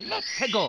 Let's go.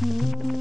Yeah!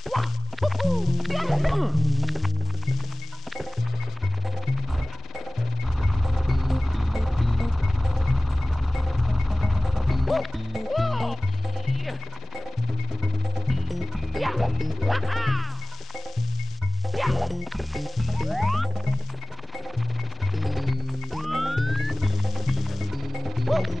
Wow.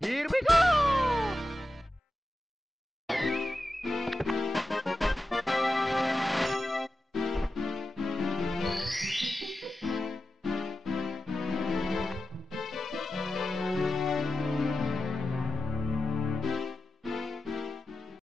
Here we go!